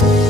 Bye.